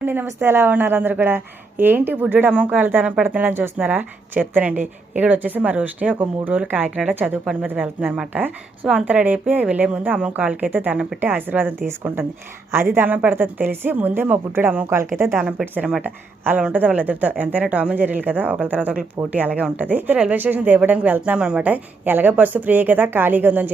అండి నమస్తే. ఎలా ఉన్నారు అందరూ కూడా? ఏంటి బుడ్డుడు అమ్మకు వెళ్తాను పెడుతున్నాడని చూస్తున్నారా? చెప్తానండి. ఇక్కడ వచ్చేసి మా రోషిని ఒక మూడు రోజులు కాకినాడ చదువు పని మీద వెళ్తుందనమాట సో అంత రెడీ అయిపోయి వెళ్ళే ముందు అమ్మ కాళ్ళకైతే దండం పెట్టి ఆశీర్వాదం తీసుకుంటుంది. అది దండం పెడుతుంది తెలిసి ముందే మా బుడ్డుడు అమ్మ కాళ్ళకైతే దండం పెట్టారనమాట అలా ఉంటుంది వాళ్ళిద్దరితో ఎంతైనా టామన్ అండ్ కదా ఒకరి తర్వాత ఒకరి పోటీ అలాగే ఉంటుంది. రైల్వే స్టేషన్ దేవడానికి వెళ్తున్నాం అనమాట ఎలాగో బస్సు ఫ్రీ కదా ఖాళీగా ఉందని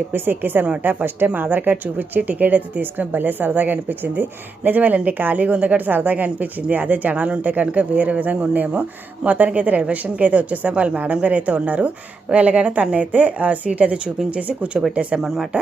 చెప్పేసి ఎక్కేసాను అనమాట ఫస్ట్ టైం ఆధార్ కార్డ్ చూపించి టికెట్ అయితే తీసుకుని భలే సరదాగా అనిపించింది. నిజమేనండి ఖాళీగా ఉంది కాబట్టి సరదాగా అనిపించింది. అదే జనాలు ఉంటే కనుక వేరే విధంగా ఉన్నాయేమో. మొత్తానికి అయితే రైల్వే స్టేషన్కి అయితే వచ్చేసాం. వాళ్ళ మేడం గారు అయితే ఉన్నారు. వెళ్ళగానే తనైతే సీట్ అయితే చూపించేసి కూర్చోబెట్టేసామన్నమాట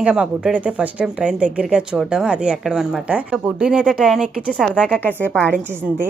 ఇంకా మా బుడ్డోడు అయితే ఫస్ట్ టైం ట్రైన్ దగ్గరగా చూడడం అది ఎక్కడం అనమాట బుడ్డిని అయితే ట్రైన్ ఎక్కించి సరదాగా కాసేపు ఆడించేసింది.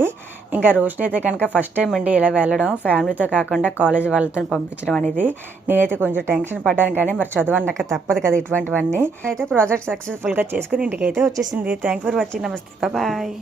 ఇంకా రోషిని అయితే కనుక ఫస్ట్ టైం అండి ఇలా వెళ్ళడం. ఫ్యామిలీతో కాకుండా కాలేజ్ వాళ్ళతో పంపించడం అనేది. నేనైతే కొంచెం టెన్షన్ పడ్డాను కానీ మరి చదువు అన్నాక తప్పదు కదా ఇటువంటివన్నీ. అయితే ప్రాజెక్ట్ సక్సెస్ఫుల్గా చేసుకుని ఇంటికి అయితే వచ్చేసింది. Thank for watching. నమస్తే. బాయ్.